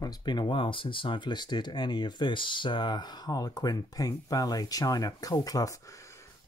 Well, it's been a while since I've listed any of this uh, Harlequin Pink Ballet China Colclough.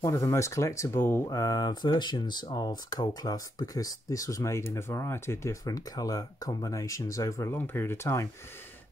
One of the most collectible uh, versions of Colclough because this was made in a variety of different colour combinations over a long period of time.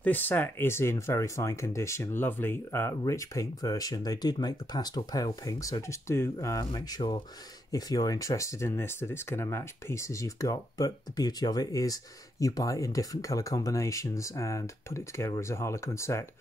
This set is in very fine condition, lovely uh, rich pink version. They did make the pastel pale pink, so just do uh, make sure if you're interested in this that it's going to match pieces you've got. But the beauty of it is you buy it in different colour combinations and put it together as a Harlequin set.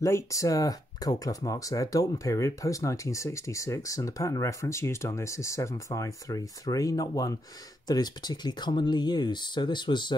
Late uh, Colclough marks there, Doulton period, post 1966, and the pattern reference used on this is 7533, not one that is particularly commonly used. So this was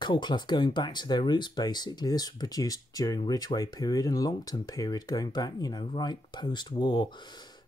Colclough going back to their roots basically. This was produced during Ridgway period and Longton period, going back, you know, right post-war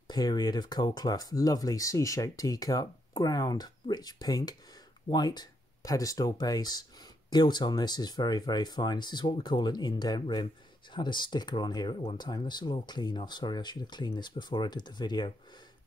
period of Colclough. Lovely C-shaped teacup, ground, rich pink, white pedestal base. Gilt on this is very, very fine. This is what we call an indent rim. It's had a sticker on here at one time. This will all clean off. Sorry, I should have cleaned this before I did the video.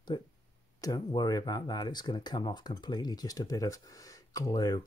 But don't worry about that. It's going to come off completely. Just a bit of glue.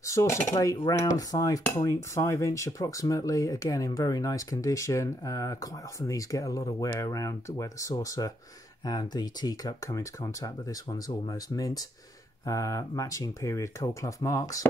Saucer plate round 5.5 inch approximately, again in very nice condition. Uh, quite often these get a lot of wear around where the saucer and the teacup come into contact, but this one's almost mint. Uh, matching period Colclough marks.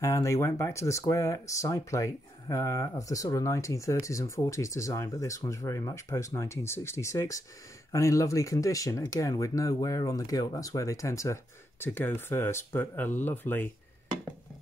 And they went back to the square side plate uh, of the sort of 1930s and 40s design, but this one's very much post 1966 and in lovely condition. Again, with no wear on the gilt, that's where they tend to to go first, but a lovely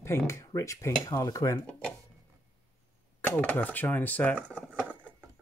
pink, rich pink Harlequin Colclough China set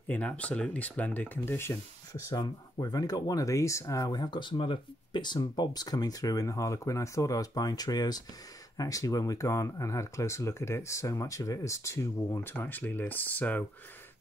in absolutely splendid condition. For some, we've only got one of these. Uh, we have got some other bits and bobs coming through in the Harlequin. I thought I was buying trios. Actually, when we've gone and had a closer look at it, so much of it is too worn to actually list. So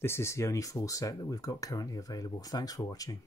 this is the only full set that we've got currently available. Thanks for watching.